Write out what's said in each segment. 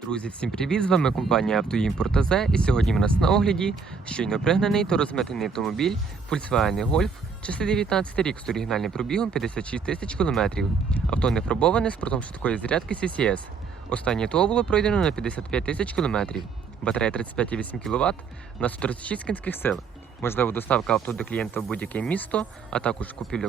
Друзі, всім привіт! З вами компанія Автоімпорт АЗ і сьогодні в нас на огляді щойно пригнаний та розметений автомобіль Volkswagen Golf, часи 19 рік з оригінальним пробігом 56 тисяч кілометрів. Авто не фарбоване з портом швидкої зарядки CCS. Останнє ТО було пройдено на 55 тисяч кілометрів. Батарея 35,8 кВт на 136 кінських сил. Можливо, доставка авто до клієнта в будь-яке місто, а також купівля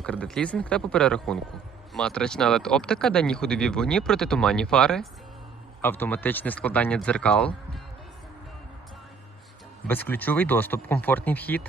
кредит-лізинг та по перерахунку. Матрична LED оптика, дані ходові вогні, протитуманні фари, автоматичне складання дзеркал, безключовий доступ, комфортний вхід,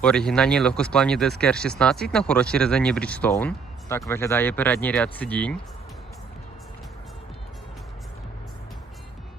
оригінальні легкосплавні диски R16 на хорошій резині Bridgestone. Так виглядає передній ряд сидінь.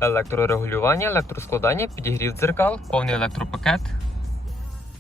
Електрорегулювання, електроскладання, підігрів дзеркал, повний електропакет,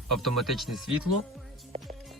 автоматичне світло,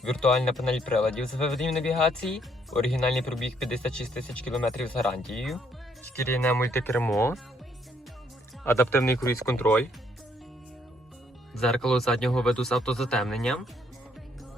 віртуальна панель приладів з виведенням навігації, оригінальний пробіг 56 тисяч кілометрів з гарантією, шкіряне мультикермо, адаптивний круїз-контроль, дзеркало заднього виду з автозатемненням,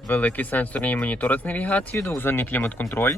великий сенсорний монітор з навігацією, двохзонний клімат-контроль,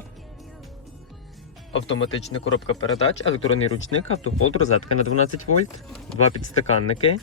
автоматична коробка передач, електронний ручник, автохолд, розетка на 12 вольт, два підстаканники,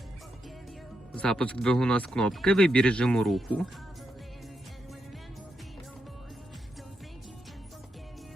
запуск двигуна з кнопки, вибір режиму руху.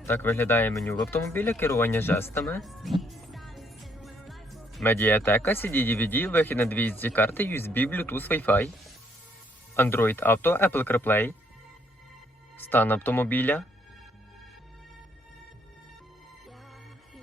Так виглядає меню в автомобілі, керування жестами. Медіатека, CD-DVD, вихід на дві карти, USB, Bluetooth, Wi-Fi. Android Auto, Apple CarPlay. Стан автомобіля.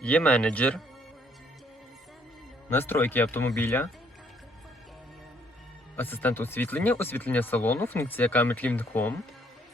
Є менеджер. Настройки автомобіля. Асистент освітлення, освітлення салону, функція камер Home.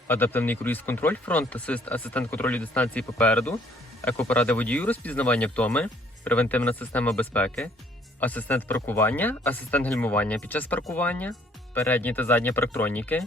Адаптивний круїз-контроль, фронт асист, асистент контролю дистанції попереду, екопорада водію, розпізнавання втоми, превентивна система безпеки, асистент паркування, асистент гальмування під час паркування, передні та задні парктроніки,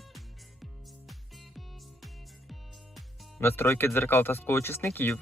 настройки дзеркал та склоочисників,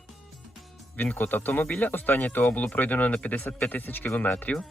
він-код автомобіля, останнє ТО було пройдено на 55 тисяч кілометрів,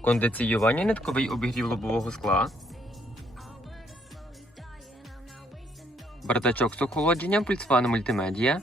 кондиціювання, нитковий обігрів лобового скла. Бардачок з охолодженням, пульсфан мультимедіа.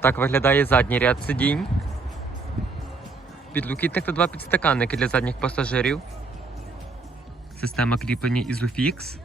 Так виглядає задній ряд сидінь. Підлокітник та два підстаканники для задніх пасажирів. Система кріплення Isofix.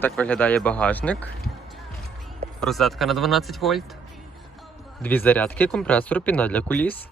Так виглядає багажник. Розетка на 12 вольт. Дві зарядки, компресор, піна для куліс.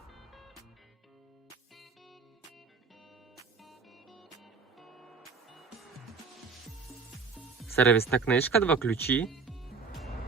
Сервісна книжка, два ключі.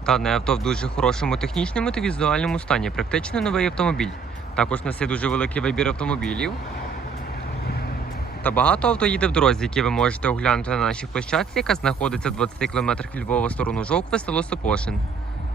Дане авто в дуже хорошому технічному та візуальному стані. Практично новий автомобіль. Також у нас є дуже великий вибір автомобілів. Та багато авто їде в дорозі, які ви можете оглянути на нашій площадці, яка знаходиться в 20 км Львова в сторону Жовкви, село Сопошин.